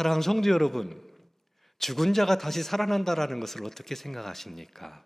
사랑하는 성도 여러분, 죽은 자가 다시 살아난다라는 것을 어떻게 생각하십니까?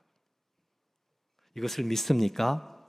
이것을 믿습니까?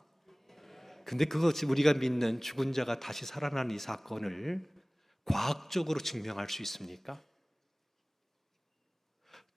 근데 그것이 우리가 믿는 죽은 자가 다시 살아나는 이 사건을 과학적으로 증명할 수 있습니까?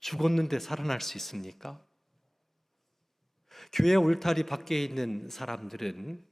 죽었는데 살아날 수 있습니까? 교회 울타리 밖에 있는 사람들은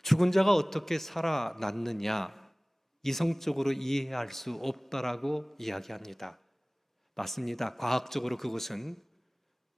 죽은 자가 어떻게 살아났느냐 이성적으로 이해할 수 없다라고 이야기합니다. 맞습니다. 과학적으로 그것은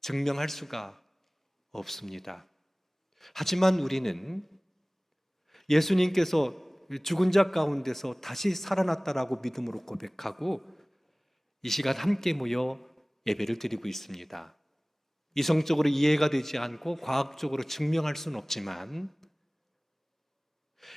증명할 수가 없습니다. 하지만 우리는 예수님께서 죽은 자 가운데서 다시 살아났다라고 믿음으로 고백하고 이 시간 함께 모여 예배를 드리고 있습니다. 이성적으로 이해가 되지 않고 과학적으로 증명할 수는 없지만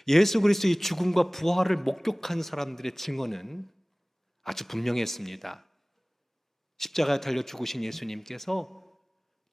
예수 그리스도의 죽음과 부활을 목격한 사람들의 증언은 아주 분명했습니다. 십자가에 달려 죽으신 예수님께서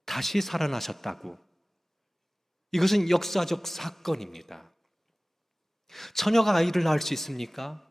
다시 살아나셨다고. 이것은 역사적 사건입니다. 처녀가 아이를 낳을 수 있습니까?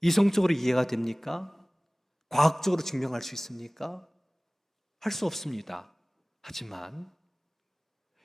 이성적으로 이해가 됩니까? 과학적으로 증명할 수 있습니까? 할 수 없습니다. 하지만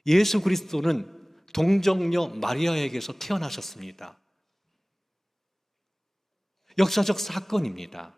예수 그리스도는 동정녀 마리아에게서 태어나셨습니다. 역사적 사건입니다.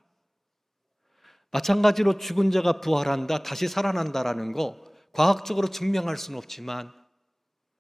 마찬가지로 죽은 자가 부활한다, 다시 살아난다라는 거 과학적으로 증명할 수는 없지만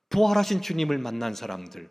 부활하신 주님을 만난 사람들,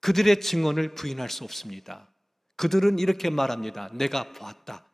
그들의 증언을 부인할 수 없습니다. 그들은 이렇게 말합니다. 내가 보았다.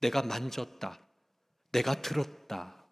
내가 만졌다. 내가 들었다.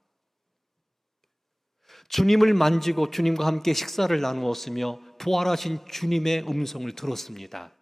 주님을 만지고 주님과 함께 식사를 나누었으며 부활하신 주님의 음성을 들었습니다.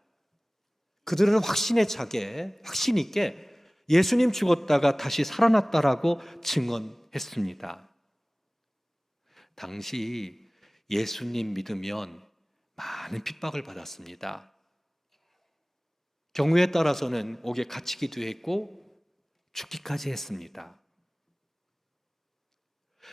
그들은 확신에 차게, 확신 있게 예수님 죽었다가 다시 살아났다라고 증언했습니다. 당시 예수님 믿으면 많은 핍박을 받았습니다. 경우에 따라서는 옥에 갇히기도 했고 죽기까지 했습니다.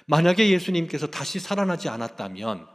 만약에 예수님께서 다시 살아나지 않았다면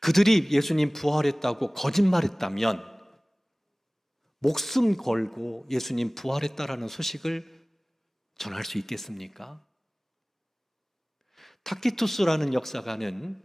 그들이 예수님 부활했다고 거짓말했다면 목숨 걸고 예수님 부활했다라는 소식을 전할 수 있겠습니까? 타키투스라는 역사가는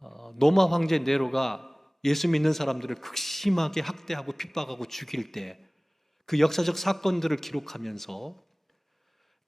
어, 노마 황제 네로가 예수 믿는 사람들을 극심하게 학대하고 핍박하고 죽일 때 그 역사적 사건들을 기록하면서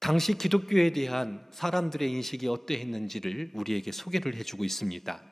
당시 기독교에 대한 사람들의 인식이 어떠했는지를 우리에게 소개를 해주고 있습니다.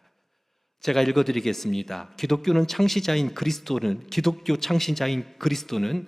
제가 읽어드리겠습니다. 기독교는 창시자인 그리스도는 기독교 창시자인 그리스도는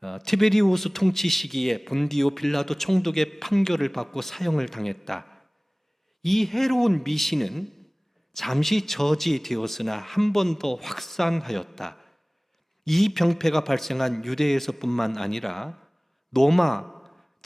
어, 티베리우스 통치 시기에 본디오 빌라도 총독의 판결을 받고 사형을 당했다. 이 해로운 미신은 잠시 저지되었으나 한 번 더 확산하였다. 이 병폐가 발생한 유대에서뿐만 아니라 로마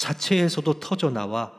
자체에서도 터져 나와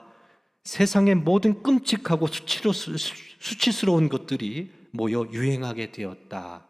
세상의 모든 끔찍하고 수치로, 수치스러운 것들이 모여 유행하게 되었다.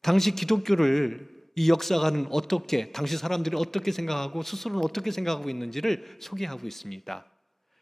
당시 기독교를 이 역사가는 어떻게, 당시 사람들이 어떻게 생각하고 스스로는 어떻게 생각하고 있는지를 소개하고 있습니다.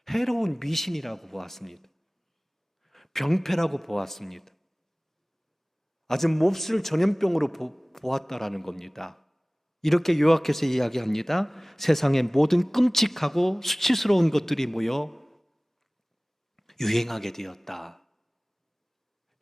해로운 미신이라고 보았습니다. 병폐라고 보았습니다. 아주 몹쓸 전염병으로 보, 보았다라는 겁니다. 이렇게 요약해서 이야기합니다. 세상의 모든 끔찍하고 수치스러운 것들이 모여 유행하게 되었다.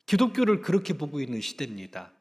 기독교를 그렇게 보고 있는 시대입니다.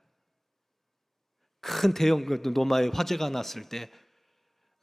큰 대형 그 노마에 화재가 났을 때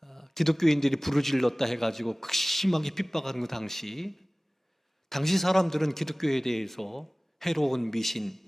어, 기독교인들이 부르질렀다 해가지고 극심하게 핍박하는 그 당시 당시 사람들은 기독교에 대해서 해로운 미신,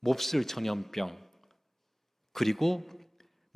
몹쓸 전염병, 그리고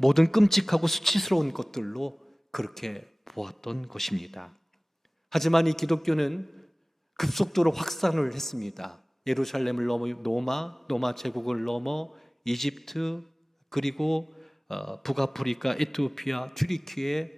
모든 끔찍하고 수치스러운 것들로 그렇게 보았던 것입니다. 하지만 이 기독교는 급속도로 확산을 했습니다. 예루살렘을 넘어 노마, 노마 제국을 넘어 이집트 그리고 어, 북아프리카, 에티오피아, 튀르키예,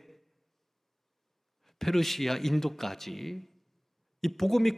페르시아, 인도까지 이 복음이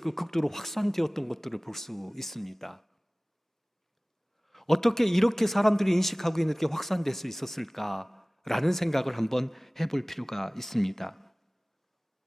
그 극도로 확산되었던 것들을 볼 수 있습니다. 어떻게 이렇게 사람들이 인식하고 있는 게 확산될 수 있었을까라는 생각을 한번 해볼 필요가 있습니다.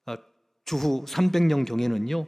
어, 주후 300년 경에는요,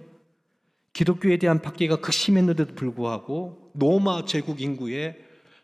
기독교에 대한 박해가 극심했는데도 불구하고 로마 제국 인구의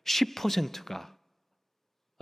10%가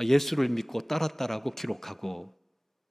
예수를 믿고 따랐다라고 기록하고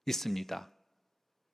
있습니다.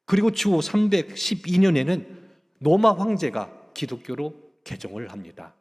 그리고 주 312년에는 로마 황제가 기독교로 개종을 합니다.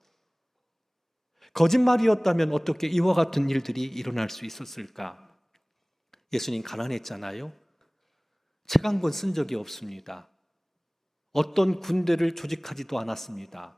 거짓말이었다면 어떻게 이와 같은 일들이 일어날 수 있었을까? 예수님 가난했잖아요. 책 한 권 쓴 적이 없습니다. 어떤 군대를 조직하지도 않았습니다.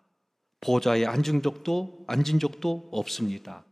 보좌에 앉은 적도 앉은 적도 없습니다.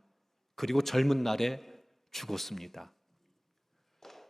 그리고 젊은 날에 죽었습니다.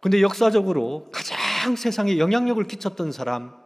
근데 역사적으로 가장 세상에 영향력을 끼쳤던 사람,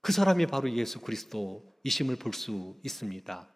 그 사람이 바로 예수 그리스도이심을 볼 수 있습니다.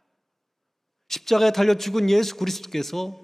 십자가에 달려 죽은 예수 그리스도께서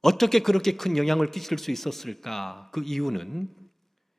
어떻게 그렇게 큰 영향을 끼칠 수 있었을까? 그 이유는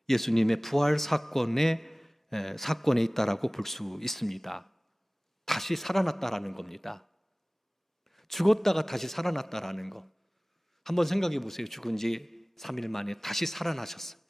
예수님의 부활 사건에 사건에 있다라고 볼 수 있습니다. 다시 살아났다라는 겁니다. 죽었다가 다시 살아났다라는 거. 한번 생각해 보세요. 죽은 지 3일 만에 다시 살아나셨어요.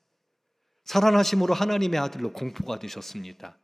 살아나심으로 하나님의 아들로 공포가 되셨습니다.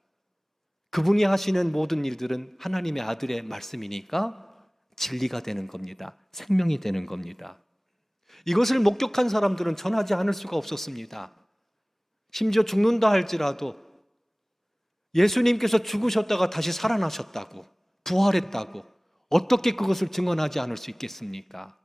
그분이 하시는 모든 일들은 하나님의 아들의 말씀이니까 진리가 되는 겁니다. 생명이 되는 겁니다. 이것을 목격한 사람들은 전하지 않을 수가 없었습니다. 심지어 죽는다 할지라도 예수님께서 죽으셨다가 다시 살아나셨다고, 부활했다고, 어떻게 그것을 증언하지 않을 수 있겠습니까?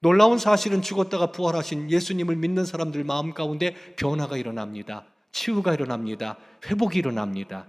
놀라운 사실은 죽었다가 부활하신 예수님을 믿는 사람들 마음 가운데 변화가 일어납니다. 치유가 일어납니다. 회복이 일어납니다.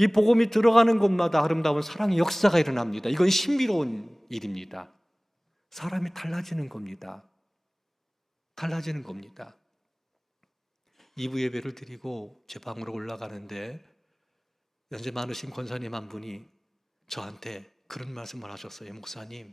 이 복음이 들어가는 곳마다 아름다운 사랑의 역사가 일어납니다. 이건 신비로운 일입니다. 사람이 달라지는 겁니다. 달라지는 겁니다. 2부 예배를 드리고 제 방으로 올라가는데 연세 많으신 권사님 한 분이 저한테 그런 말씀을 하셨어요. 목사님,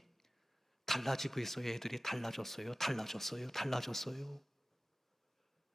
달라지고 있어요. 애들이 달라졌어요. 달라졌어요. 달라졌어요.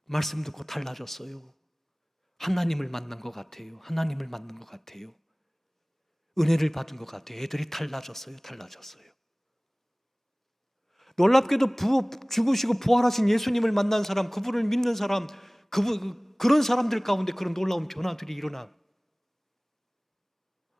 말씀 듣고 달라졌어요. 하나님을 만난 것 같아요. 하나님을 만난 것 같아요. 은혜를 받은 것 같아요. 애들이 달라졌어요. 달라졌어요. 놀랍게도 부, 죽으시고 부활하신 예수님을 만난 사람, 그분을 믿는 사람, 그분, 그런 사람들 가운데 그런 놀라운 변화들이 일어나.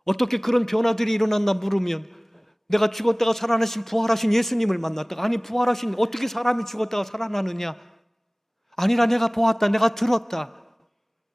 어떻게 그런 변화들이 일어났나 물으면 내가 죽었다가 살아나신 부활하신 예수님을 만났다가 아니 부활하신 어떻게 사람이 죽었다가 살아나느냐? 아니라 내가 보았다. 내가 들었다.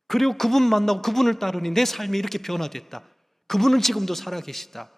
그리고 그분 만나고 그분을 따르니 내 삶이 이렇게 변화됐다. 그분은 지금도 살아계시다.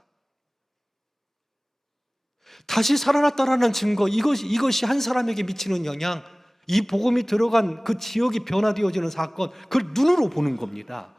다시 살아났다라는 증거, 이것이, 이것이 한 사람에게 미치는 영향, 이 복음이 들어간 그 지역이 변화되어지는 사건, 그걸 눈으로 보는 겁니다.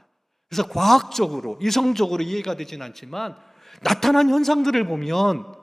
그래서 과학적으로, 이성적으로 이해가 되진 않지만, 나타난 현상들을 보면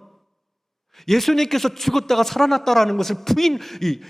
예수님께서 죽었다가 살아났다라는 것을 부인,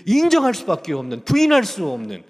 인정할 수밖에 없는, 부인할 수 없는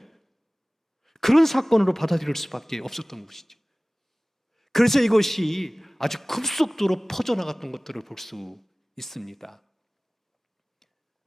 그런 사건으로 받아들일 수밖에 없었던 것이죠. 그래서 이것이 아주 급속도로 퍼져나갔던 것들을 볼 수 있습니다.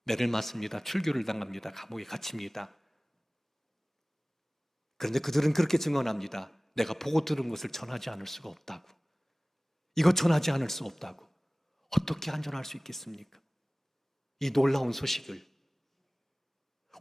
매를 맞습니다. 출교를 당합니다. 감옥에 갇힙니다. 그런데 그들은 그렇게 증언합니다. 내가 보고 들은 것을 전하지 않을 수가 없다고. 이거 전하지 않을 수 없다고. 어떻게 안전할 수 있겠습니까? 이 놀라운 소식을.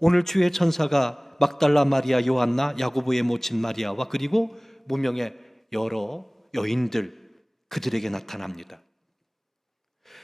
오늘 주의 천사가 막달라 마리아 요한나 야고보의 모친 마리아와 그리고 무명의 여러 여인들 그들에게 나타납니다.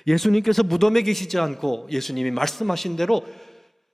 예수님께서 무덤에 계시지 않고 예수님이 말씀하신 대로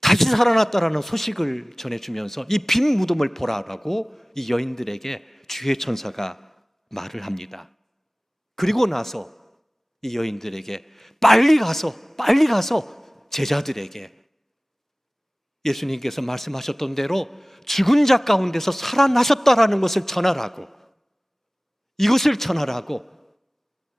다시 살아났다라는 소식을 전해주면서 이 빈 무덤을 보라라고 이 여인들에게 주의 천사가 말을 합니다. 그리고 나서 이 여인들에게 빨리 가서, 빨리 가서 제자들에게 예수님께서 말씀하셨던 대로 죽은 자 가운데서 살아나셨다라는 것을 전하라고 이것을 전하라고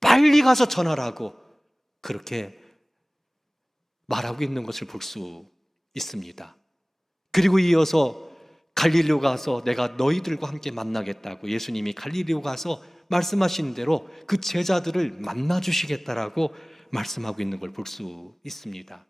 빨리 가서 전하라고 그렇게 말하고 있는 것을 볼 수 있습니다. 그리고 이어서 갈릴리오 가서 내가 너희들과 함께 만나겠다고 예수님이 갈릴리오 가서 말씀하신 대로 그 제자들을 만나 주시겠다라고 말씀하고 있는 걸 볼 수 있습니다.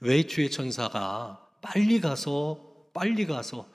왜 주의 천사가 빨리 가서 빨리 가서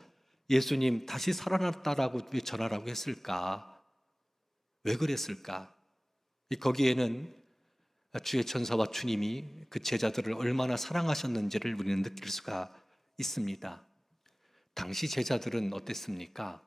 예수님 다시 살아났다라고 왜 전하라고 했을까? 왜 그랬을까? 거기에는 주의 천사와 주님이 그 제자들을 얼마나 사랑하셨는지를 우리는 느낄 수가 있습니다. 당시 제자들은 어땠습니까?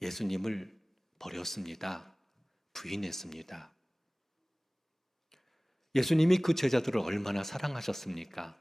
예수님을 버렸습니다. 부인했습니다. 예수님이 그 제자들을 얼마나 사랑하셨습니까?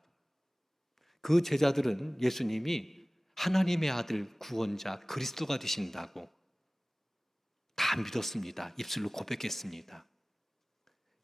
그 제자들은 예수님이 하나님의 아들 구원자 그리스도가 되신다고 다 믿었습니다. 입술로 고백했습니다.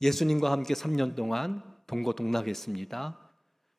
예수님과 함께 3년 동안 동거동락했습니다.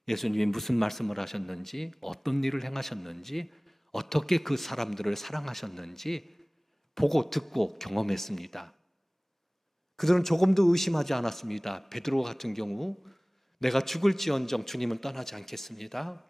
예수님이 무슨 말씀을 하셨는지, 어떤 일을 행하셨는지, 어떻게 그 사람들을 사랑하셨는지 보고 듣고 경험했습니다. 그들은 조금도 의심하지 않았습니다. 베드로 같은 경우 내가 죽을지언정 주님은 떠나지 않겠습니다.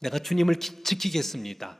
내가 주님을 지- 지키겠습니다.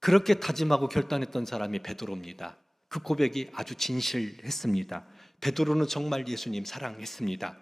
그렇게 다짐하고 결단했던 사람이 베드로입니다. 그 고백이 아주 진실했습니다. 베드로는 정말 예수님 사랑했습니다.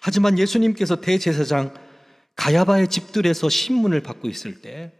하지만 예수님께서 대제사장 가야바의 집들에서 신문을 받고 있을 때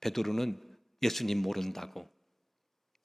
베드로는 예수님 모른다고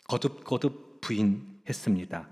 거듭거듭 부인 했습니다.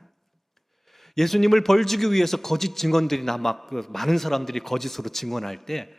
예수님을 벌주기 위해서 거짓 증언들이나 막그 많은 사람들이 거짓으로 증언할 때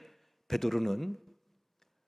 베드로는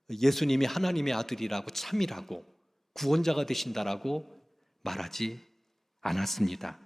예수님이 하나님의 아들이라고 참이라고 구원자가 되신다라고 말하지 않았습니다.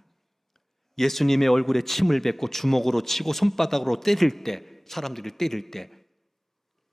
예수님의 얼굴에 침을 뱉고 주먹으로 치고 손바닥으로 때릴 때 사람들이 때릴 때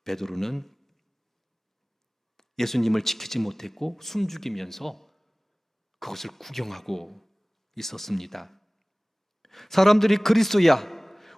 베드로는 예수님을 지키지 못했고 숨죽이면서 그것을 구경하고 있었습니다. 사람들이 그리스도야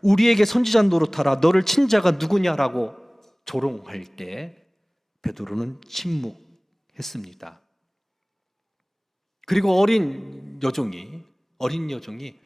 우리에게 선지자 노릇하라 너를 친자가 누구냐라고 조롱할 때 베드로는 침묵했습니다. 그리고 어린 여종이 어린 여종이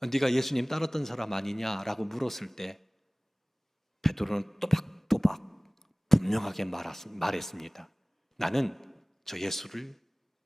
네가 예수님 따랐던 사람 아니냐라고 물었을 때 베드로는 또박또박 분명하게 말했- 말했습니다. 나는 저 예수를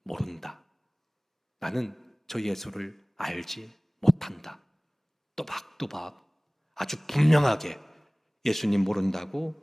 모른다. 나는 저 예수를 알지 못한다. 또박또박 아주 분명하게 예수님 모른다고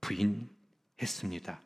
부인했습니다.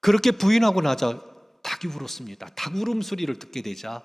그렇게 부인하고 나자 닭이 울었습니다. 닭 울음 소리를 듣게 되자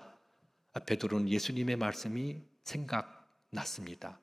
베드로는 예수님의 말씀이 생각났습니다.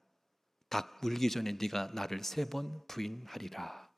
닭 울기 전에 네가 나를 세 번 부인하리라.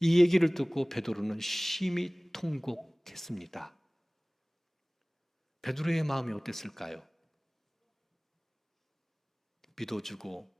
이 얘기를 듣고 베드로는 심히 통곡했습니다. 베드로의 마음이 어땠을까요? 믿어주고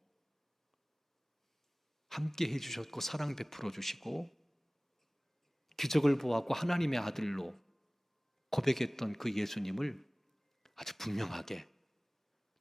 함께 해주셨고 사랑 베풀어 주시고 기적을 보았고 하나님의 아들로 고백했던 그 예수님을 아주 분명하게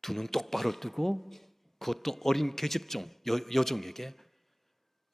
두 눈 똑바로 뜨고 그것도 어린 계집종 여, 여종에게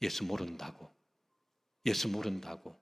예수 모른다고 예수 모른다고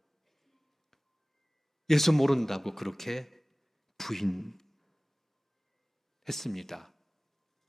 예수 모른다고 그렇게 부인했습니다.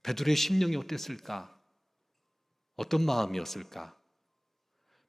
베드로의 심령이 어땠을까? 어떤 마음이었을까?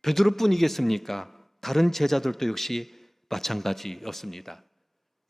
베드로뿐이겠습니까? 다른 제자들도 역시 마찬가지였습니다.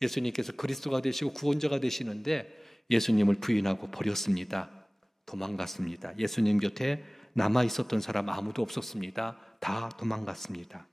예수님께서 그리스도가 되시고 구원자가 되시는데 예수님을 부인하고 버렸습니다. 도망갔습니다. 예수님 곁에 남아 있었던 사람 아무도 없었습니다. 다 도망갔습니다.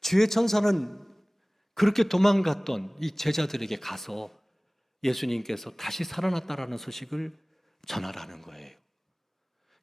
주의 천사는 그렇게 도망갔던 이 제자들에게 가서 예수님께서 다시 살아났다라는 소식을 전하라는 거예요.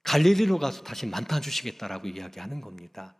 갈릴리로 가서 다시 만나 주시겠다라고 이야기하는 겁니다.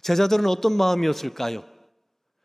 제자들은 어떤 마음이었을까요?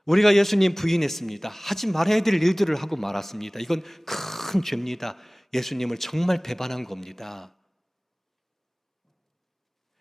우리가 예수님 부인했습니다. 하지 말아야 될 일들을 하고 말았습니다. 이건 큰 죄입니다. 예수님을 정말 배반한 겁니다.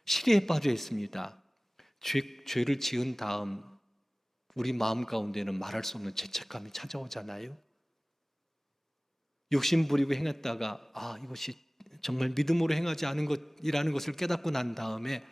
시리에 빠져 있습니다. 죄, 죄를 지은 다음 우리 마음 가운데는 말할 수 없는 죄책감이 찾아오잖아요. 욕심 부리고 행했다가 아 이것이 정말 믿음으로 행하지 않은 것이라는 것을 깨닫고 난 다음에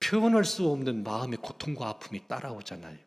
표현할 수 없는 마음의 고통과 아픔이 따라오잖아요.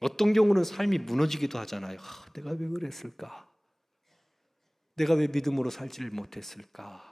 어떤 경우는 삶이 무너지기도 하잖아요. 아, 내가 왜 그랬을까? 내가 왜 믿음으로 살지를 못했을까?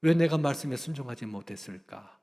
왜 내가 말씀에 순종하지 못했을까?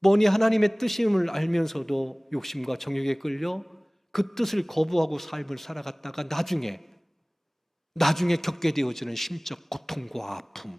뭐니 하나님의 뜻임을 알면서도 욕심과 정욕에 끌려 그 뜻을 거부하고 삶을 살아갔다가 나중에 나중에 겪게 되어지는 심적 고통과 아픔.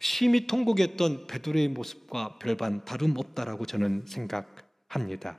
심히 통곡했던 베드로의 모습과 별반 다름없다라고 저는 생각합니다.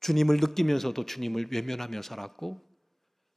주님을 느끼면서도 주님을 외면하며 살았고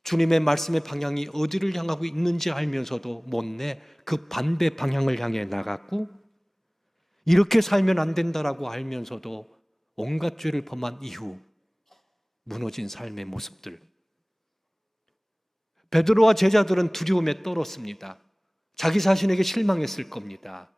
주님의 말씀의 방향이 어디를 향하고 있는지 알면서도 못내 그 반대 방향을 향해 나갔고 이렇게 살면 안 된다라고 알면서도 온갖 죄를 범한 이후 무너진 삶의 모습들. 베드로와 제자들은 두려움에 떨었습니다. 자기 자신에게 실망했을 겁니다.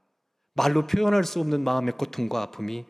말로 표현할 수 없는 마음의 고통과 아픔이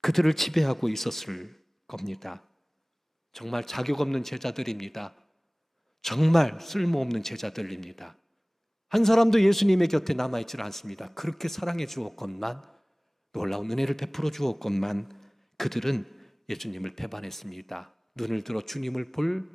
그들을 지배하고 있었을 겁니다. 정말 자격 없는 제자들입니다. 정말 쓸모없는 제자들입니다. 한 사람도 예수님의 곁에 남아있질 않습니다. 그렇게 사랑해 주었건만, 놀라운 은혜를 베풀어 주었건만, 그들은 예수님을 배반했습니다. 눈을 들어 주님을 볼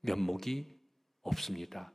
면목이 없습니다.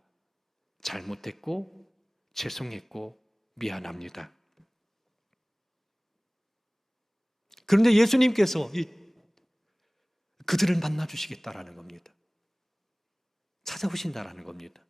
잘못했고, 죄송했고, 미안합니다. 그런데 예수님께서 이 그들을 만나 주시겠다라는 겁니다. 찾아오신다라는 겁니다.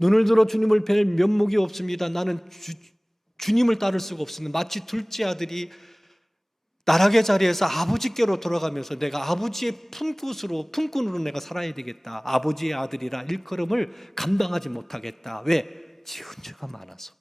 눈을 들어 주님을 뵐 면목이 없습니다. 나는 주, 주님을 따를 수가 없습니다. 마치 둘째 아들이 나락의 자리에서 아버지께로 돌아가면서 내가 아버지의 품꾼으로 품꾼으로 내가 살아야 되겠다. 아버지의 아들이라 일컬음을 감당하지 못하겠다. 왜? 지은 죄가 많아서.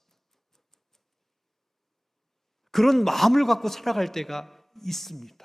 그런 마음을 갖고 살아갈 때가 있습니다.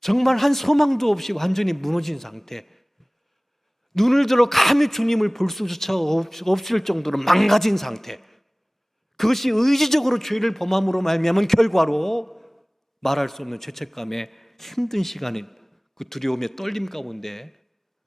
정말 한 소망도 없이 완전히 무너진 상태. 눈을 들어 감히 주님을 볼 수조차 없을 정도로 망가진 상태. 그것이 의지적으로 죄를 범함으로 말미암은 결과로 말할 수 없는 죄책감에 힘든 시간인 그 두려움의 떨림 가운데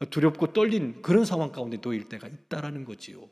두렵고 떨린 그런 상황 가운데 놓일 때가 있다라는 거지요.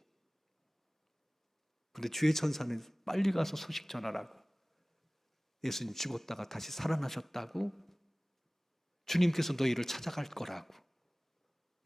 근데 주의 천사는 빨리 가서 소식 전하라고. 예수님 죽었다가 다시 살아나셨다고 주님께서 너희를 찾아갈 거라고.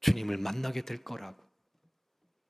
주님을 만나게 될 거라고.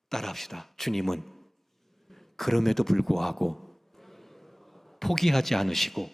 따라합시다. 주님은 그럼에도 불구하고 포기하지 않으시고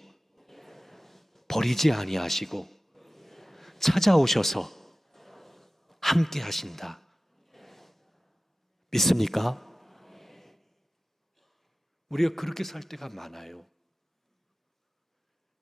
버리지 아니하시고 찾아오셔서 함께 하신다. 믿습니까? 우리가 그렇게 살 때가 많아요.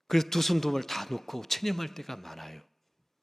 그래서 두손 돈을 다 놓고 체념할 때가 많아요.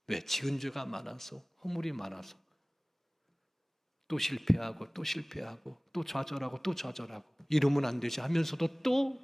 왜? 지은 죄가 많아서, 허물이 많아서. 또 실패하고, 또 실패하고, 또 좌절하고, 또 좌절하고. 이러면 안 되지 하면서도 또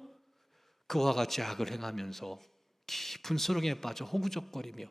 그와 같이 악을 행하면서 깊은 수렁에 빠져 호구적거리며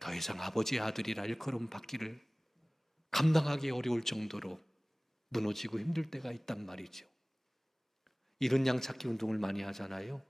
더 이상 아버지의 아들이라 일컬음 받기를 감당하기 어려울 정도로 무너지고 힘들 때가 있단 말이죠. 이런 양 찾기 운동을 많이 하잖아요.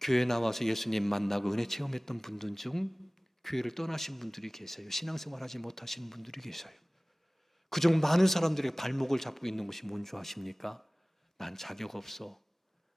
교회 나와서 예수님 만나고 은혜 체험했던 분들 중 교회를 떠나신 분들이 계세요. 신앙생활 하지 못하시는 분들이 계세요. 그중 많은 사람들의 발목을 잡고 있는 것이 뭔지 아십니까? 난 자격 없어.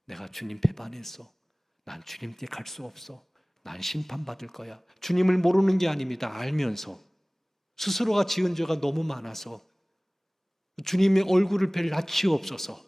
내가 주님 배반했어. 난 주님 께 갈 수 없어. 난 심판받을 거야. 주님을 모르는 게 아닙니다. 알면서. 스스로가 지은 죄가 너무 많아서 주님의 얼굴을 뵐 낯이 없어서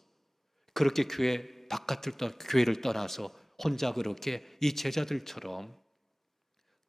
그렇게 교회 바깥을 떠 교회를 떠나서 혼자 그렇게 이 제자들처럼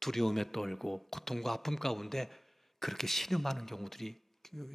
두려움에 떨고 고통과 아픔 가운데 그렇게 신음하는 경우들이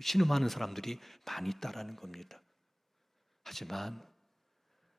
신음하는 사람들이 많이 있다라는 겁니다. 하지만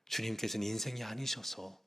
주님께서는 인생이 아니셔서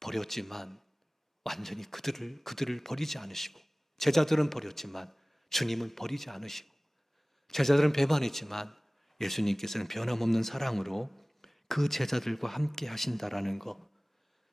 버렸지만 완전히 그들을 그들을 버리지 않으시고 제자들은 버렸지만 주님은 버리지 않으시고 제자들은 배반했지만 예수님께서는 변함없는 사랑으로 그 제자들과 함께 하신다라는 거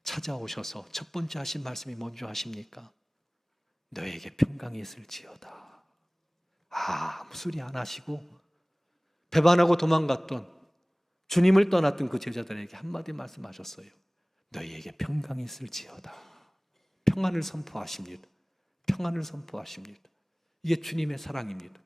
찾아오셔서 첫 번째 하신 말씀이 뭔지 아십니까? 너에게 평강이 있을지어다. 아, 아무 소리 안 하시고 배반하고 도망갔던 주님을 떠났던 그 제자들에게 한마디 말씀하셨어요. 너희에게 평강이 있을지어다. 평안을 선포하십니다. 평안을 선포하십니다. 이게 주님의 사랑입니다.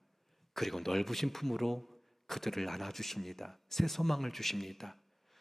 그리고 넓으신 품으로 그들을 안아주십니다. 새 소망을 주십니다.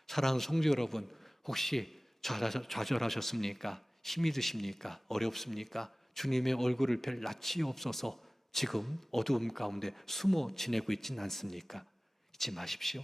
사랑하는 성도 여러분, 혹시 좌절하셨습니까? 힘이 드십니까? 어렵습니까? 주님의 얼굴을 뵐 낯이 없어서 지금 어두움 가운데 숨어 지내고 있지는 않습니까? 잊지 마십시오.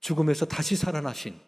죽음에서 다시 살아나신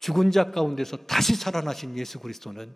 죽은 자 가운데서 다시 살아나신 예수 그리스도는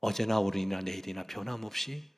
어제나 오늘이나 내일이나 변함없이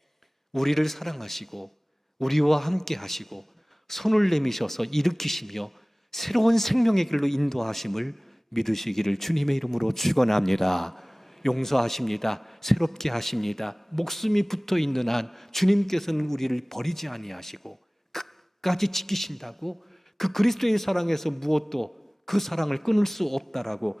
우리를 사랑하시고 우리와 함께 하시고 손을 내미셔서 일으키시며 새로운 생명의 길로 인도하심을 믿으시기를 주님의 이름으로 축원합니다. 용서하십니다. 새롭게 하십니다. 목숨이 붙어 있는 한 주님께서는 우리를 버리지 아니하시고 끝까지 지키신다고 그 그리스도의 사랑에서 무엇도 그 사랑을 끊을 수 없다라고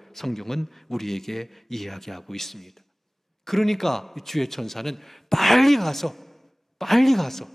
성경은 우리에게 이야기하고 있습니다. 그러니까 주의 천사는 빨리 가서 빨리 가서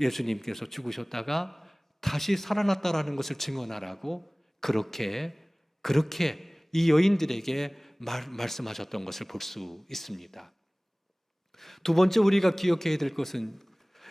예수님께서 죽으셨다가 다시 살아났다라는 것을 증언하라고 그렇게 그렇게 이 여인들에게 말, 말씀하셨던 것을 볼 수 있습니다. 두 번째 우리가 기억해야 될 것은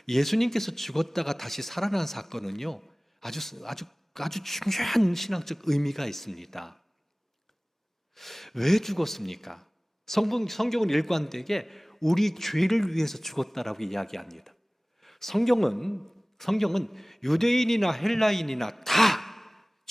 예수님께서 죽었다가 다시 살아난 사건은요 아주 아주 아주 중요한 신앙적 의미가 있습니다. 왜 죽었습니까? 성경, 성경은 일관되게 우리 죄를 위해서 죽었다라고 이야기합니다. 성경은 성경은 유대인이나 헬라인이나 다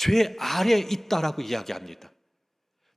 죄 아래 있다라고 이야기합니다.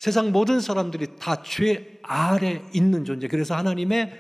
세상 모든 사람들이 다 죄 아래 있는 존재. 그래서 하나님의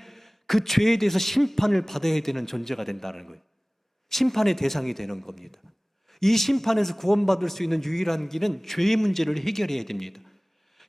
그 죄에 대해서 심판을 받아야 되는 존재가 된다는 거예요. 심판의 대상이 되는 겁니다. 이 심판에서 구원받을 수 있는 유일한 길은 죄의 문제를 해결해야 됩니다.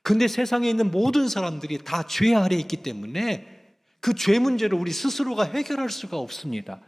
근데 세상에 있는 모든 사람들이 다 죄 아래 있기 때문에 그 죄 문제를 우리 스스로가 해결할 수가 없습니다.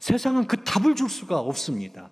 세상은 그 답을 줄 수가 없습니다.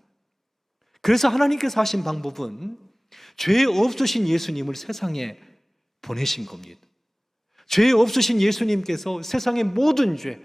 그래서 하나님께서 하신 방법은 죄 없으신 예수님을 세상에 보내신 겁니다. 죄 없으신 예수님께서 세상의 모든 죄,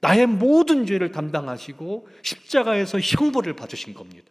나의 모든 죄를 담당하시고 십자가에서 형벌을 받으신 겁니다.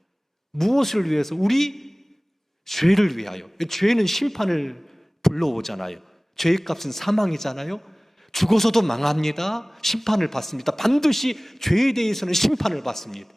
무엇을 위해서? 우리 죄를 위하여. 죄는 심판을 불러오잖아요. 죄의 값은 사망이잖아요. 죽어서도 망합니다. 심판을 받습니다. 반드시 죄에 대해서는 심판을 받습니다.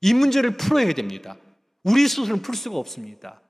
이 문제를 풀어야 됩니다. 우리 스스로는 풀 수가 없습니다.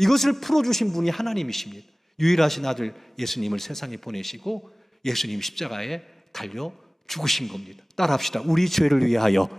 이것을 풀어주신 분이 하나님이십니다. 유일하신 아들 예수님을 세상에 보내시고 예수님 십자가에 달려 죽으신 겁니다. 따라합시다. 우리 죄를 위하여.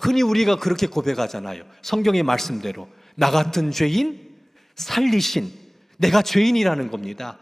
흔히 우리가 그렇게 고백하잖아요. 성경의 말씀대로. 나 같은 죄인 살리신 내가 죄인이라는 겁니다.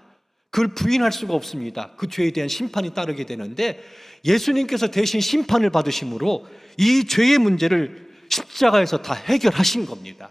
그걸 부인할 수가 없습니다. 그 죄에 대한 심판이 따르게 되는데 예수님께서 대신 심판을 받으심으로 이 죄의 문제를 십자가에서 다 해결하신 겁니다.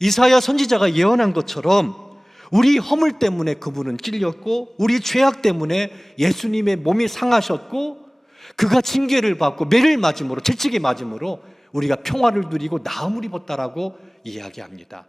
이사야 선지자가 예언한 것처럼 우리 허물 때문에 그분은 찔렸고 우리 죄악 때문에 예수님의 몸이 상하셨고 그가 징계를 받고 매를 맞음으로 채찍에 맞음으로 우리가 평화를 누리고 나음을 입었다라고 이야기합니다.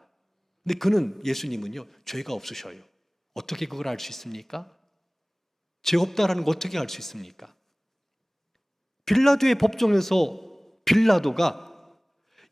근데 그는 예수님은요 죄가 없으셔요. 어떻게 그걸 알 수 있습니까? 죄 없다라는 거 어떻게 알 수 있습니까? 빌라도의 법정에서 빌라도가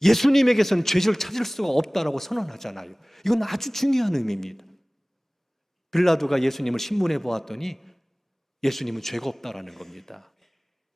예수님에게서는 죄를 찾을 수가 없다라고 선언하잖아요. 이건 아주 중요한 의미입니다. 빌라도가 예수님을 신문해 보았더니 예수님은 죄가 없다라는 겁니다.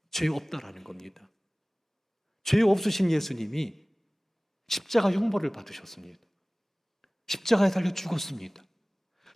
죄 없다라는 겁니다. 죄 없으신 예수님이 십자가 형벌을 받으셨습니다. 십자가에 달려 죽었습니다.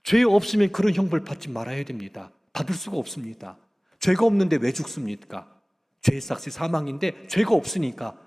죄 없으면 그런 형벌 받지 말아야 됩니다. 받을 수가 없습니다. 죄가 없는데 왜 죽습니까? 죄의 삭시 사망인데 죄가 없으니까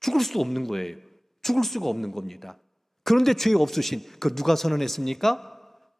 죽, 죽을 수 없는 거예요. 죽을 수가 없는 겁니다. 그런데 죄 없으신 그 누가 선언했습니까?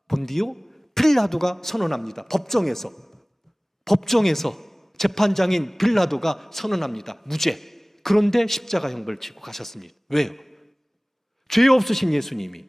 본디오 빌라도가 선언합니다. 법정에서 법정에서 재판장인 빌라도가 선언합니다. 무죄. 그런데 십자가 형벌 치고 가셨습니다. 왜요? 죄 없으신 예수님이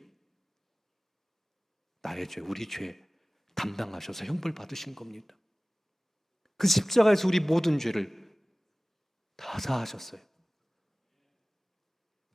나의 죄, 우리 죄 담당하셔서 형벌 받으신 겁니다. 그 십자가에서 우리 모든 죄를 다 사하셨어요.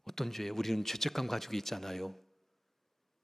어떤 죄? 우리는 죄책감 가지고 있잖아요.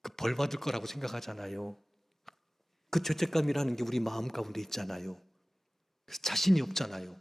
그 벌 받을 거라고 생각하잖아요. 그 죄책감이라는 게 우리 마음 가운데 있잖아요. 그래서 자신이 없잖아요.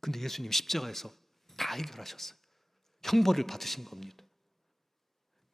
근데 예수님 십자가에서 다 해결하셨어요. 형벌을 받으신 겁니다.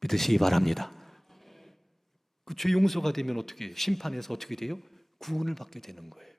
믿으시기 바랍니다. 그 죄 용서가 되면 어떻게 심판에서 어떻게 돼요? 구원을 받게 되는 거예요.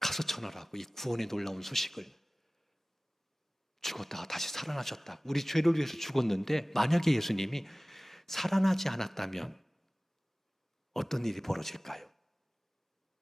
가서 전하라고 이 구원의 놀라운 소식을 죽었다가 다시 살아나셨다. 우리 죄를 위해서 죽었는데 만약에 예수님이 살아나지 않았다면 어떤 일이 벌어질까요?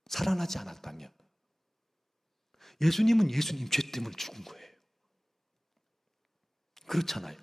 살아나지 않았다면 예수님은 예수님 죄 때문에 죽은 거예요. 그렇잖아요.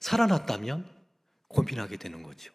살아났다면 고민하게 되는 거죠.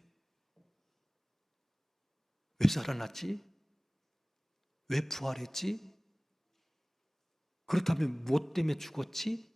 왜 살아났지? 왜 부활했지? 그렇다면 무엇 때문에 죽었지?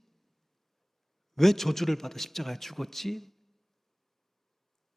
왜 저주를 받아 십자가에 죽었지?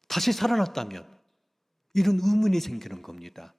다시 살아났다면 이런 의문이 생기는 겁니다.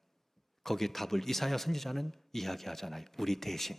거기에 답을 이사야 선지자는 이야기하잖아요. 우리 대신,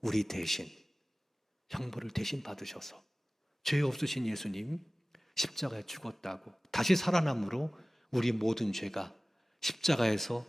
우리 대신 형벌을 대신 받으셔서 죄 없으신 예수님 십자가에 죽었다고 다시 살아남으로 우리 모든 죄가 십자가에서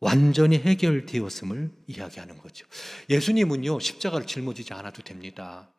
완전히 해결되었음을 이야기하는 거죠. 예수님은요 십자가를 짊어지지 않아도 됩니다.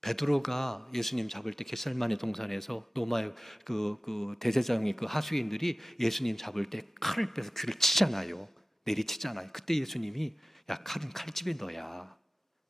베드로가 예수님 잡을 때 겟살만의 동산에서 노마의 그, 그 대제사장의 그 하수인들이 예수님 잡을 때 칼을 빼서 귀를 치잖아요. 내리치잖아요. 그때 예수님이 야 칼은 칼집에 넣어야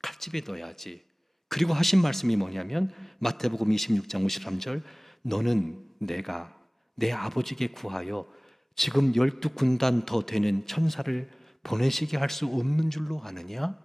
칼집에 넣어야지. 그리고 하신 말씀이 뭐냐면 마태복음 26장 53절 너는 내가 내 아버지께 구하여 지금 열두 군단 더 되는 천사를 보내시게 할 수 없는 줄로 아느냐?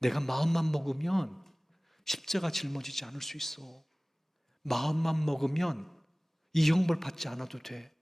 내가 마음만 먹으면 십자가 짊어지지 않을 수 있어. 마음만 먹으면 이 형벌 받지 않아도 돼.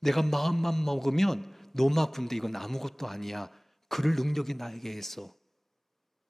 내가 마음만 먹으면 노마 군대 이건 아무것도 아니야. 그럴 능력이 나에게 있어.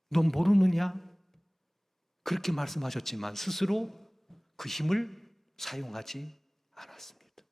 넌 모르느냐? 그렇게 말씀하셨지만 스스로 그 힘을 사용하지 않았습니다.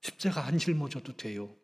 십자가 안 짊어져도 돼요.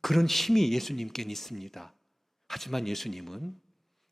그런 힘이 예수님께 있습니다. 하지만 예수님은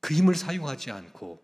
그 힘을 사용하지 않고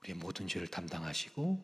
우리의 모든 죄를 담당하시고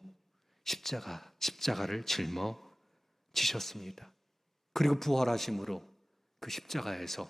십자가, 십자가를 짊어 지셨습니다. 그리고 부활하심으로 그 십자가에서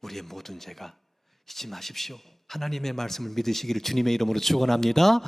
우리의 모든 죄가 잊지 마십시오. 하나님의 말씀을 믿으시기를 주님의 이름으로 축원합니다.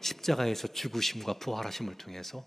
십자가에서 죽으심과 부활하심을 통해서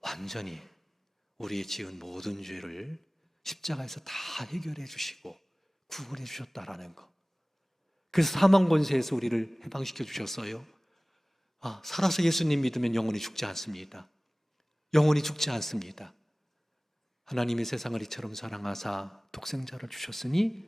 완전히 우리의 지은 모든 죄를 십자가에서 다 해결해 주시고 구원해 주셨다라는 것. 그래서 사망 권세에서 우리를 해방시켜 주셨어요. 아, 살아서 예수님 믿으면 영원히 죽지 않습니다. 영원히 죽지 않습니다. 하나님의 세상을 이처럼 사랑하사 독생자를 주셨으니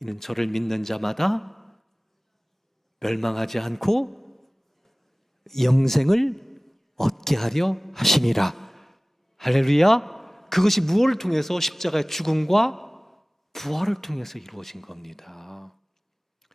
이는 저를 믿는 자마다 멸망하지 않고 영생을 얻게 하려 하심이라. 할렐루야. 그것이 무엇을 통해서 십자가의 죽음과 부활을 통해서 이루어진 겁니다.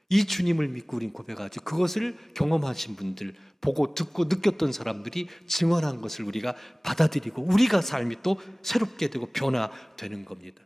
이 주님을 믿고 우린 고백하지 그것을 경험하신 분들 보고 듣고 느꼈던 사람들이 증언한 것을 우리가 받아들이고 우리가 삶이 또 새롭게 되고 변화되는 겁니다.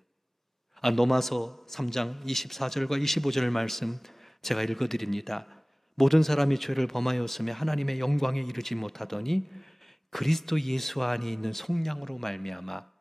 아, 로마서 3장 24절과 25절 말씀 제가 읽어드립니다. 모든 사람이 죄를 범하였으며 하나님의 영광에 이르지 못하더니 그리스도 예수 안에 있는 속량으로 말미암아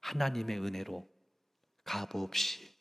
하나님의 은혜로 가부 없이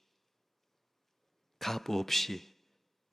가부 없이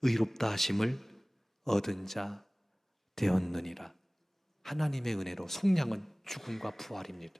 의롭다 하심을 얻은 자 되었느니라. 하나님의 은혜로 속량은 죽음과 부활입니다.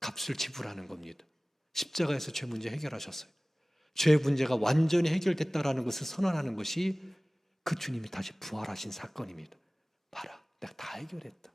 값을 지불하는 겁니다. 십자가에서 죄 문제 해결하셨어요. 죄 문제가 완전히 해결됐다라는 것을 선언하는 것이 그 주님이 다시 부활하신 사건입니다. 봐라, 내가 다 해결했다.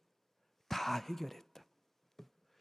다 해결했다.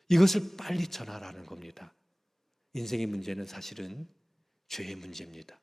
이것을 빨리 전하라는 겁니다. 인생의 문제는 사실은 죄의 문제입니다.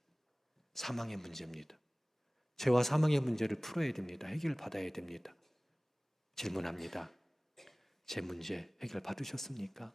사망의 문제입니다. 죄와 사망의 문제를 풀어야 됩니다. 해결 받아야 됩니다. 질문합니다. 제 문제 해결 받으셨습니까?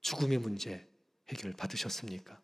죽음의 문제 해결 받으셨습니까?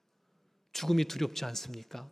죽음이 두렵지 않습니까?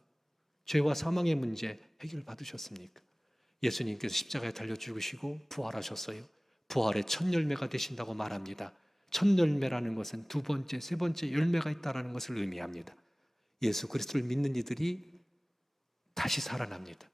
죄와 사망의 문제 해결 받으셨습니까? 예수님께서 십자가에 달려 죽으시고 부활하셨어요. 부활의 첫 열매가 되신다고 말합니다. 첫 열매라는 것은 두 번째, 세 번째 열매가 있다라는 것을 의미합니다. 예수 그리스도를 믿는 이들이 다시 살아납니다.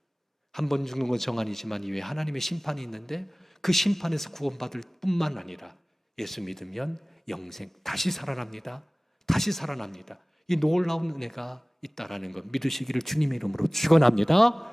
한 번 죽는 건 정한이지만 이외에 하나님의 심판이 있는데 그 심판에서 구원받을 뿐만 아니라 예수 믿으면 영생 다시 살아납니다. 다시 살아납니다. 이 놀라운 은혜가 있다라는 것 믿으시기를 주님의 이름으로 축원합니다.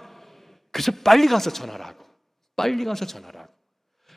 그래서 빨리 가서 전하라고. 빨리 가서 전하라고.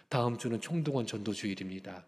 다음 주는 총동원 전도주일입니다.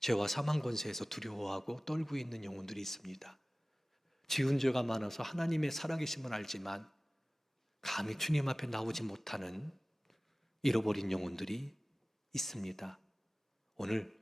죄와 사망 권세에서 두려워하고 떨고 있는 영혼들이 있습니다. 지은 죄가 많아서 하나님의 살아계심을 알지만 감히 주님 앞에 나오지 못하는 잃어버린 영혼들이 있습니다. 오늘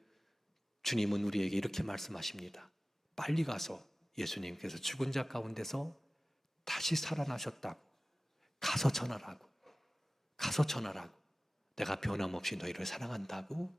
주님은 우리에게 이렇게 말씀하십니다. 빨리 가서 예수님께서 죽은 자 가운데서 다시 살아나셨다고. 가서 전하라고. 가서 전하라고. 내가 변함없이 너희를 사랑한다고.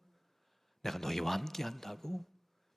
내가 너희와 함께 한다고.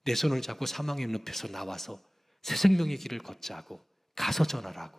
내 손을 잡고 사망의 늪에서 나와서 새 생명의 길을 걷자고 가서 전하라고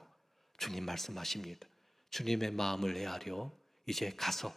주님 말씀하십니다. 주님의 마음을 헤아려 이제 가서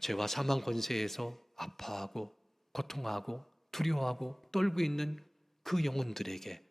죄와 사망 권세에서 아파하고 고통하고 두려워하고 떨고 있는 그 영혼들에게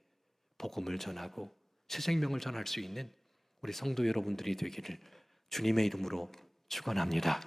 복음을 전하고 새 생명을 전할 수 있는 우리 성도 여러분들이 되기를 주님의 이름으로 축원합니다.